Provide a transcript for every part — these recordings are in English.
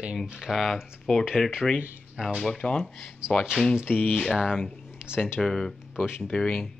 same car Ford Territory I worked on. So I changed the um, center bushing bearing.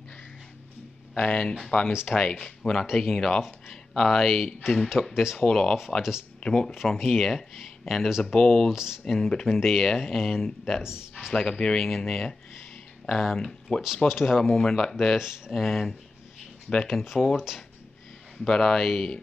And by mistake when I'm taking it off I didn't took this hole off. I just removed from here. And there's a bolts in between there and that's it's like a bearing in there. Um, which supposed to have a movement like this and back and forth. But I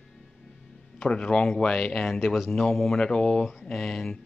put it the wrong way and there was no movement at all and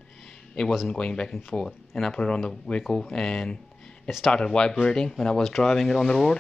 it wasn't going back and forth. And I put it on the vehicle and it started vibrating when I was driving it on the road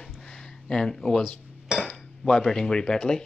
and it was vibrating very badly.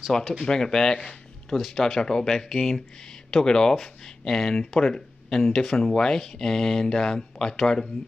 So I took bring it back to the start shaft all back again took it off and put it in a different way and um, I tried to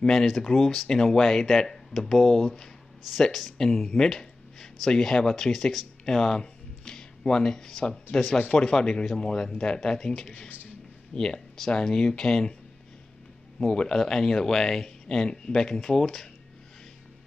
manage the grooves in a way that the ball sits in mid. So you have a 360 uh, one eh, so there's like 45 degrees or more than that I think. Yeah so and you can move it any other way and back and forth.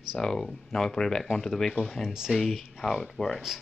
So now I put it back onto the vehicle and see how it works